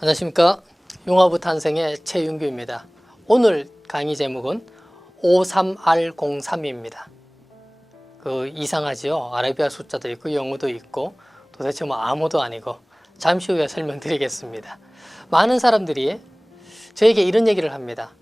안녕하십니까? 용화부 탄생의 최윤규입니다. 오늘 강의 제목은 53R03입니다. 그 이상하지요? 아라비아 숫자도 있고 영어도 있고 도대체 뭐 아무도 아니고 잠시 후에 설명드리겠습니다. 많은 사람들이 저에게 이런 얘기를 합니다.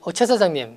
어, 최 사장님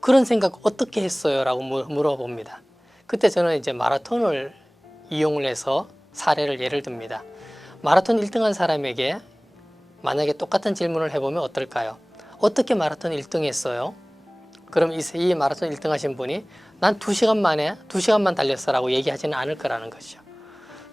그런 생각 어떻게 했어요? 라고 물- 물어봅니다. 그때 저는 이제 마라톤을 이용을 해서 사례를 예를 듭니다. 마라톤 1등한 사람에게 만약에 똑같은 질문을 해보면 어떨까요? 어떻게 마라톤 1등 했어요? 그럼 이, 이 마라톤 1등 하신 분이 난 2시간 만에 2시간만 달렸어 라고 얘기하지는 않을 거라는 것이죠.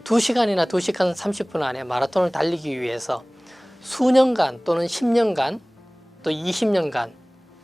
2시간이나 2시간 30분 안에 마라톤을 달리기 위해서 수년간 또는 10년간 또 20년간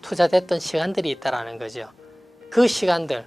투자됐던 시간들이 있다라는 거죠. 그 시간들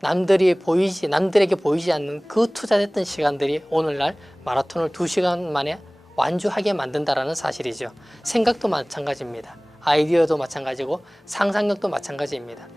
남들이 보이지 남들에게 보이지 않는 그 투자됐던 시간들이 오늘날 마라톤을 2시간 만에 완주하게 만든다라는 사실이죠. 생각도 마찬가지입니다. 아이디어도 마찬가지고 상상력도 마찬가지입니다.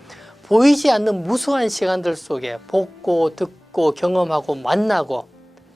보이지 않는 무수한 시간들 속에 보고 듣고 경험하고 만나고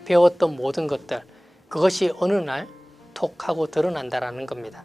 배웠던 모든 것들 그것이 어느 날 톡 하고 드러난다라는 겁니다.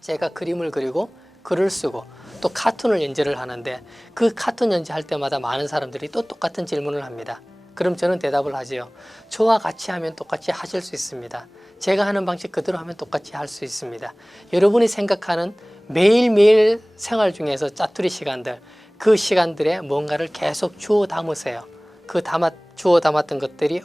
제가 그림을 그리고 글을 쓰고 또 카툰을 연재를 하는데 그 카툰 연재할 때마다 많은 사람들이 또 똑같은 질문을 합니다. 그럼 저는 대답을 하지요. 저와 같이 하면 똑같이 하실 수 있습니다. 제가 하는 방식 그대로 하면 똑같이 할 수 있습니다. 여러분이 생각하는 매일매일 생활 중에서 짜투리 시간들 그 시간들에 뭔가를 계속 주워 담으세요. 그 담아 주워 담았던 것들이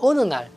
어느 날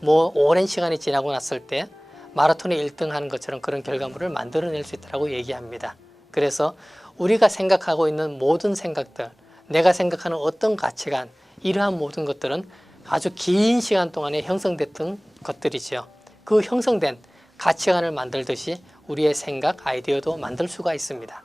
뭐 오랜 시간이 지나고 났을 때 마라톤에 1등 하는 것처럼 그런 결과물을 만들어낼 수 있다고 얘기합니다. 그래서 우리가 생각하고 있는 모든 생각들, 내가 생각하는 어떤 가치관, 이러한 모든 것들은 아주 긴 시간 동안에 형성됐던 것들이죠. 그 형성된 가치관을 만들듯이 우리의 생각, 아이디어도 만들 수가 있습니다.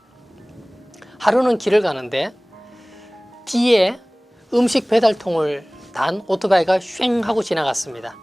하루는 길을 가는데 뒤에 음식 배달통을 단 오토바이가 쉥 하고 지나갔습니다.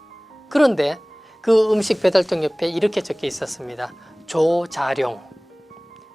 그런데 그 음식 배달통 옆에 이렇게 적혀 있었습니다. 조자룡.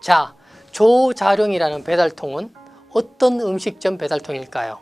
자, 조자룡이라는 배달통은 어떤 음식점 배달통일까요?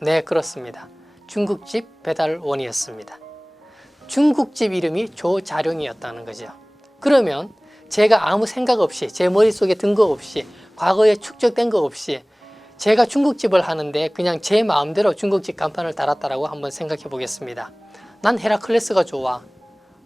네, 그렇습니다. 중국집 배달원이었습니다. 중국집 이름이 조자룡이었다는 거죠. 그러면 제가 아무 생각 없이 제 머릿속에 든 거 없이 과거에 축적된 거 없이 제가 중국집을 하는데 그냥 제 마음대로 중국집 간판을 달았다라고 한번 생각해 보겠습니다. 난 헤라클레스가 좋아.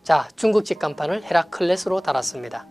자, 중국집 간판을 헤라클레스로 달았습니다.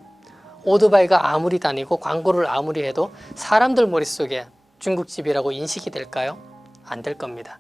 오토바이가 아무리 다니고 광고를 아무리 해도 사람들 머릿속에 중국집이라고 인식이 될까요? 안 될 겁니다.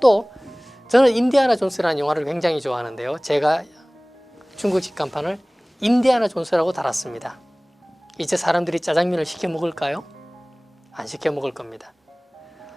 또 저는 인디아나 존스라는 영화를 굉장히 좋아하는데요. 제가 중국집 간판을 인디아나 존스라고 달았습니다. 이제 사람들이 짜장면을 시켜 먹을까요? 안 시켜 먹을 겁니다.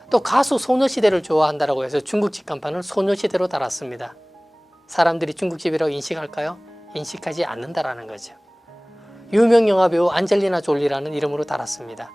또 가수 소녀시대를 좋아한다고 해서 중국집 간판을 소녀시대로 달았습니다. 사람들이 중국집이라고 인식할까요? 인식하지 않는다라는 거죠. 유명 영화 배우 안젤리나 졸리라는 이름으로 달았습니다.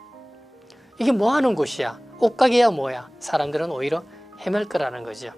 이게 뭐 하는 곳이야? 옷가게야 뭐야? 사람들은 오히려 헤맬 거라는 거죠.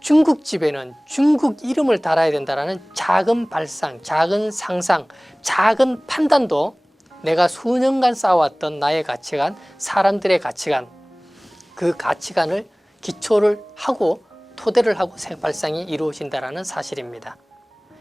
중국집에는 중국 이름을 달아야 된다는 작은 발상, 작은 상상, 작은 판단도 내가 수년간 쌓아왔던 나의 가치관, 사람들의 가치관, 그 가치관을 기초를 하고 토대를 하고 발상이 이루어진다는 사실입니다.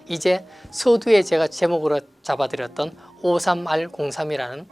이제 서두에 제가 제목으로 잡아드렸던 53R03이라는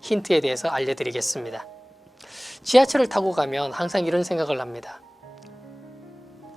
힌트에 대해서 알려드리겠습니다. 지하철을 타고 가면 항상 이런 생각을 합니다.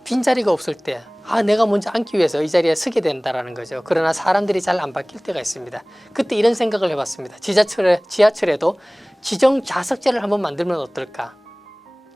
빈자리가 없을 때, 아, 내가 먼저 앉기 위해서 이 자리에 서게 된다라는 거죠. 그러나 사람들이 잘 안 바뀔 때가 있습니다. 그때 이런 생각을 해봤습니다. 지하철에, 지하철에도 지정 좌석제를 한번 만들면 어떨까?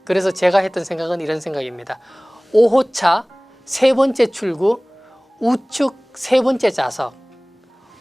그래서 제가 했던 생각은 이런 생각입니다. 5호차 세 번째 출구 우측 세 번째 좌석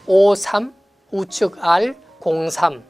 53 우측 R 03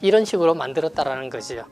이런 식으로 만들었다라는 거지요.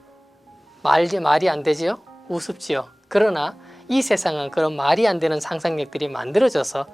말이 말이 안 되지요? 우습지요. 그러나 이 세상은 그런 말이 안 되는 상상력들이 만들어져서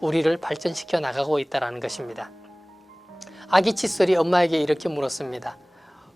우리를 발전시켜 나가고 있다라는 것입니다. 아기 칫솔이 엄마에게 이렇게 물었습니다.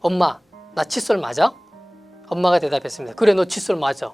엄마, 나 칫솔 맞아? 엄마가 대답했습니다. 그래, 너 칫솔 맞아.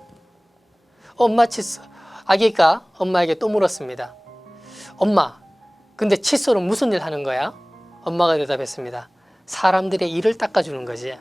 엄마 칫솔. 아기가 엄마에게 또 물었습니다. 엄마, 근데 칫솔은 무슨 일 하는 거야? 엄마가 대답했습니다. 사람들의 일을 닦아주는 거지.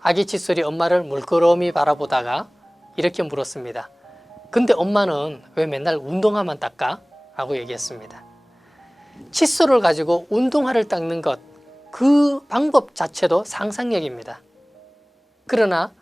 아기 칫솔이 엄마를 물끄러미 바라보다가 이렇게 물었습니다. 근데 엄마는 왜 맨날 운동화만 닦아? 라고 얘기했습니다. 칫솔을 가지고 운동화를 닦는 것, 그 방법 자체도 상상력입니다. 그러나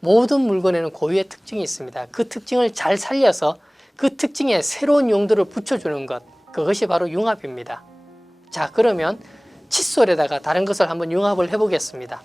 모든 물건에는 고유의 특징이 있습니다. 그 특징을 잘 살려서 그 특징에 새로운 용도를 붙여주는 것, 그것이 바로 융합입니다. 자, 그러면 칫솔에다가 다른 것을 한번 융합을 해보겠습니다.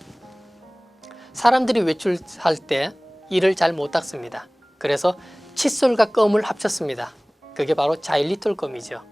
사람들이 외출할 때 이를 잘 못 닦습니다. 그래서 칫솔과 껌을 합쳤습니다. 그게 바로 자일리톨 껌이죠.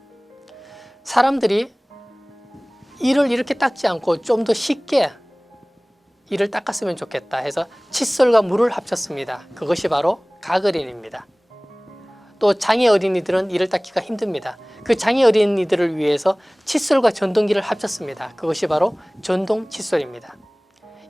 사람들이 이를 이렇게 닦지 않고 좀 더 쉽게 이를 닦았으면 좋겠다 해서 칫솔과 물을 합쳤습니다. 그것이 바로 가그린입니다. 또 장애 어린이들은 이를 닦기가 힘듭니다. 그 장애 어린이들을 위해서 칫솔과 전동기를 합쳤습니다. 그것이 바로 전동 칫솔입니다.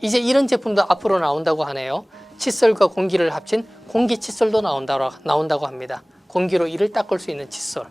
이제 이런 제품도 앞으로 나온다고 하네요. 칫솔과 공기를 합친 공기 칫솔도 나온다고, 나온다고 합니다. 공기로 이를 닦을 수 있는 칫솔.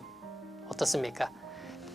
어떻습니까?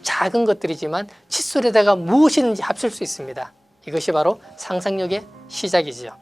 작은 것들이지만 칫솔에다가 무엇이든지 합칠 수 있습니다. 이것이 바로 상상력의 시작이지요.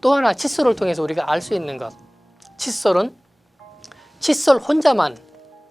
또 하나 칫솔을 통해서 우리가 알 수 있는 것. 칫솔은 칫솔 혼자만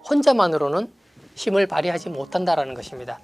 혼자만으로는 힘을 발휘하지 못한다라는 것입니다.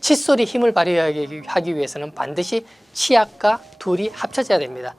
칫솔이 힘을 발휘하기 위해서는 반드시 치약과 둘이 합쳐져야 됩니다.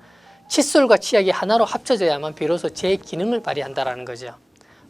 칫솔과 치약이 하나로 합쳐져야만 비로소 제 기능을 발휘한다라는 거죠.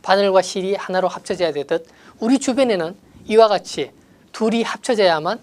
바늘과 실이 하나로 합쳐져야 되듯 우리 주변에는 이와 같이 둘이 합쳐져야만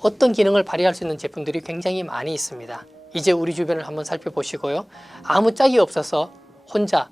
어떤 기능을 발휘할 수 있는 제품들이 굉장히 많이 있습니다. 이제 우리 주변을 한번 살펴보시고요. 아무 짝이 없어서 혼자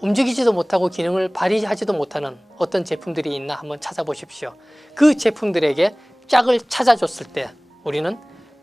움직이지도 못하고 기능을 발휘하지도 못하는 어떤 제품들이 있나 한번 찾아보십시오. 그 제품들에게 짝을 찾아줬을 때 우리는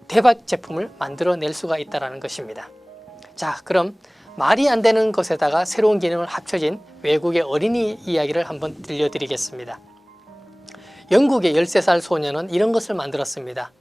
대박 제품을 만들어낼 수가 있다는 것입니다. 자, 그럼 말이 안 되는 것에다가 새로운 기능을 합쳐진 외국의 어린이 이야기를 한번 들려드리겠습니다. 영국의 13살 소녀는 이런 것을 만들었습니다.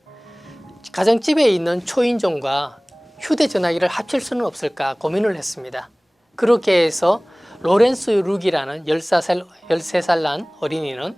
가정집에 있는 초인종과 휴대전화기를 합칠 수는 없을까 고민을 했습니다. 그렇게 해서 로렌스 룩이라는 14살, 13살 난 어린이는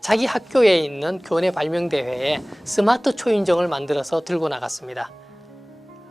자기 학교에 있는 교내 발명대회에 스마트 초인종을 만들어서 들고 나갔습니다.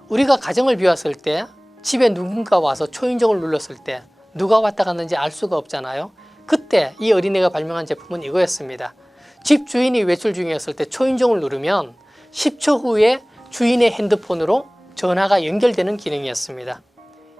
우리가 가정을 비웠을 때 집에 누군가 와서 초인종을 눌렀을 때 누가 왔다 갔는지 알 수가 없잖아요. 그때 이 어린이가 발명한 제품은 이거였습니다. 집 주인이 외출 중이었을 때 초인종을 누르면 10초 후에 주인의 핸드폰으로 전화가 연결되는 기능이었습니다.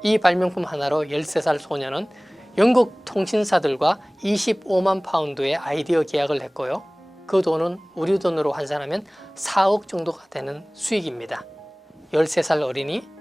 이 발명품 하나로 13살 소녀는 영국 통신사들과 25만 파운드의 아이디어 계약을 했고요. 그 돈은 우리 돈으로 환산하면 4억 정도가 되는 수익입니다. 13살 어린이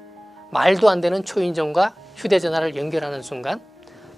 말도 안 되는 초인종과 휴대전화를 연결하는 순간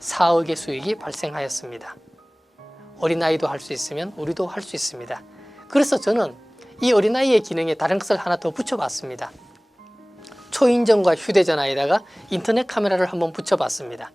4억의 수익이 발생하였습니다. 어린아이도 할 수 있으면 우리도 할 수 있습니다. 그래서 저는 이 어린아이의 기능에 다른 것을 하나 더 붙여봤습니다. 초인종과 휴대전화에다가 인터넷 카메라를 한번 붙여봤습니다.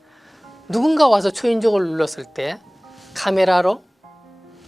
누군가 와서 초인종을 눌렀을 때 카메라로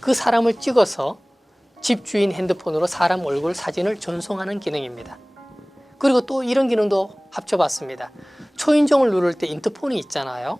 그 사람을 찍어서 집주인 핸드폰으로 사람 얼굴 사진을 전송하는 기능입니다. 그리고 또 이런 기능도 합쳐봤습니다. 초인종을 누를 때 인터폰이 있잖아요.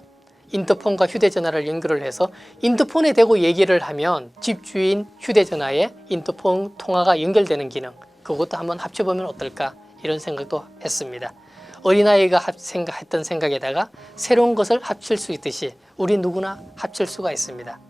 인터폰과 휴대전화를 연결을 해서 인터폰에 대고 얘기를 하면 집주인 휴대전화에 인터폰 통화가 연결되는 기능 그것도 한번 합쳐보면 어떨까 이런 생각도 했습니다. 어린아이가 생각했던 생각에다가 새로운 것을 합칠 수 있듯이 우리 누구나 합칠 수가 있습니다.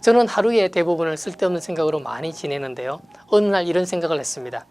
저는 하루에 대부분을 쓸데없는 생각으로 많이 지내는데요. 어느 날 이런 생각을 했습니다.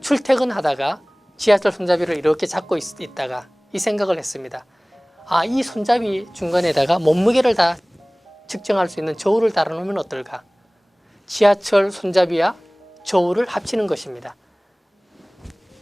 출퇴근하다가 지하철 손잡이를 이렇게 잡고 있, 있다가 이 생각을 했습니다. 아, 이 손잡이 중간에다가 몸무게를 다 측정할 수 있는 저울을 달아놓으면 어떨까? 지하철 손잡이와 저울을 합치는 것입니다.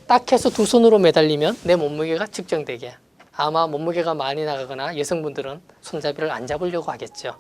딱 해서 두 손으로 매달리면 내 몸무게가 측정되게. 아마 몸무게가 많이 나가거나 여성분들은 손잡이를 안 잡으려고 하겠죠.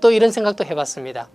또 이런 생각도 해봤습니다.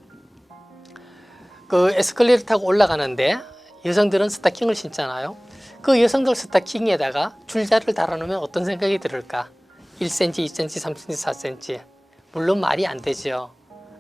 그 에스컬레이터 타고 올라가는데 여성들은 스타킹을 신잖아요. 그 여성들 스타킹에다가 줄자를 달아놓으면 어떤 생각이 들을까? 1cm, 2cm, 3cm, 4cm. 물론 말이 안 되죠.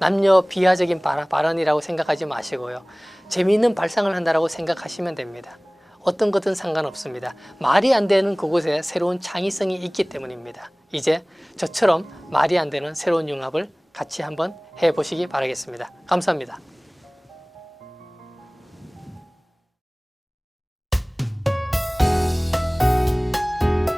남녀 비하적인 발언이라고 생각하지 마시고요. 재미있는 발상을 한다고 생각하시면 됩니다. 어떤 것든 상관없습니다. 말이 안 되는 그곳에 새로운 창의성이 있기 때문입니다. 이제 저처럼 말이 안 되는 새로운 융합을 같이 한번 해보시기 바라겠습니다. 감사합니다.